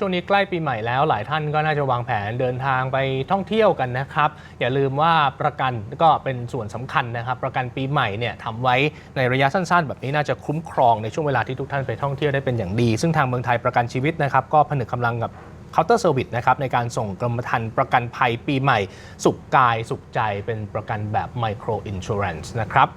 ช่วงนี้ใกล้ปีใหม่แล้วหลายท่านก็น่าจะวางแผนเดินทางไปท่องเที่ยวกันนะครับ อย่าลืมว่าประกันก็เป็นส่วนสำคัญนะครับ ประกันปีใหม่เนี่ยทำไว้ในระยะสั้นๆ แบบนี้น่าจะคุ้มครองในช่วงเวลาที่ทุกท่านไปท่องเที่ยวได้เป็นอย่างดี ซึ่งทางเมืองไทยประกันชีวิตนะครับก็ผนึกกำลังกับเคาน์เตอร์เซอร์วิสนะครับในการส่งกรมธรรม์ประกันภัยปีใหม่ สุขกายสุขใจเป็นประกันแบบไมโครอินชูรันส์นะครับ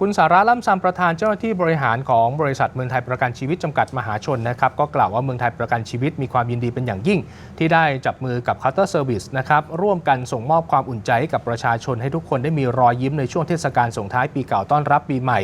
คุณสาระล่ำซำประธานเจ้าหน้าที่บริหารของบริษัทเมืองไทยประกันชีวิตจำกัดมหาชนนะครับก็กล่าวว่าเมืองไทยประกันชีวิตมีความยินดีเป็นอย่างยิ่ง ที่ได้จับมือกับ Cutter Service นะครับร่วมกันส่งมอบความอุ่นใจให้กับประชาชนให้ทุกคนได้มีรอยยิ้มในช่วงเทศกาลส่งท้ายปีเก่าต้อนรับปีใหม่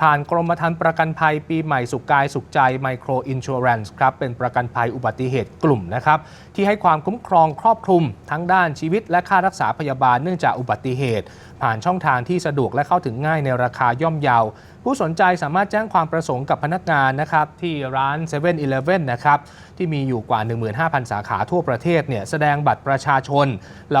ผ่านกรมธรรม์ประกันภัยปีใหม่สุขกายสุขใจไมโครอินชูรันส์ครับเป็นประกันภัยอุบัติเหตุกลุ่มนะครับที่ให้ความคุ้มครองครอบคลุม ทั้งด้านชีวิตและค่ารักษาพยาบาลเนื่องจากอุบัติเหตุ ผ่านช่องทางที่สะดวกและเข้าถึงง่ายในราคาย่อมเยา ผู้สนใจสามารถแจ้งความประสงค์กับพนักงานนะครับที่ร้าน 7 e เ e ่ e อนะครับที่มีอยู่กว่า 15,000 สาขาทั่วประเทศเนี่ยแสดงบัตรประชาชน แล้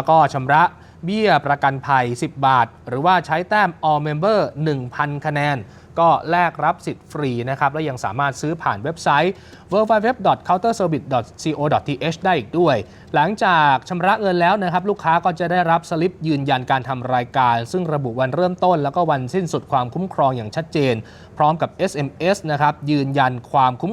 วก็ชำระเบี้ยประกันภัย 10 บาท หรือว่าใช้แต้ม All Member 1,000 คะแนน ก็แลกรับสิทธิ์ฟรีนะครับ และยังสามารถซื้อผ่านเว็บไซต์ www.counterservice.co.th ได้อีกด้วย หลังจากชำระเงินแล้วนะครับ ลูกค้าก็จะได้รับสลิปยืนยันการทำรายการ ซึ่งระบุวันเริ่มต้น แล้วก็วันสิ้นสุดความคุ้มครองอย่างชัดเจน พร้อมกับ SMS นะครับยืนยันความคุ้ม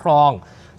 ครอง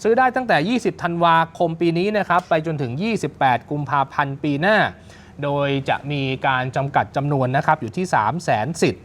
ซื้อได้ตั้งแต่ 20 ธันวาคมปีนี้นะครับ ไปจนถึง 28 กุมภาพันธ์ปีหน้า โดยจะมีการจำกัดจำนวนนะครับอยู่ที่ 3 0 0 0 0 0สิทธิ์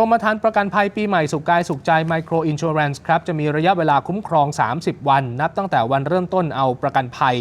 กรมธรรม์ประกันภัยปีใหม่สุขกายสุขใจไมโครอินชูรันส์ครับจะมีระยะเวลาคุ้มครอง 30 วัน นับตั้งแต่วันเริ่มต้นเอาประกันภัย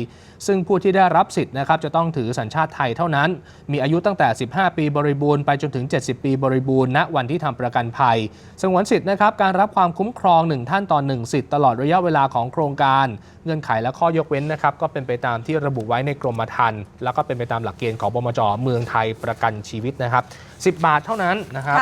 ซึ่งผู้ที่ได้รับสิทธิ์นะครับจะต้องถือสัญชาติไทยเท่านั้น มีอายุตั้งแต่ 15 ปีบริบูรณ์ไปจนถึง 70 ปีบริบูรณ์ณวันที่ทำประกันภัยสงวนสิทธิ์นะครับการรับความคุ้มครอง 1 ท่านต่อ1สิทธิ์ตลอดระยะเวลาของโครงการ เงื่อนไขและข้อยกเว้นนะครับก็เป็นไปตามที่ระบุไว้ในกรมธรรม์แล้วก็เป็นไปตามหลักเกณฑ์ของบมจเมืองไทยประกันชีวิตนะครับ10 บาทเท่านั้นนะครับ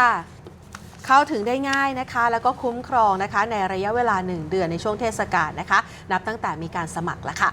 เข้าถึงได้ง่ายนะคะ แล้วก็คุ้มครองนะคะในระยะเวลา 1 เดือนในช่วงเทศกาลนะคะ นับตั้งแต่มีการสมัครแล้วค่ะ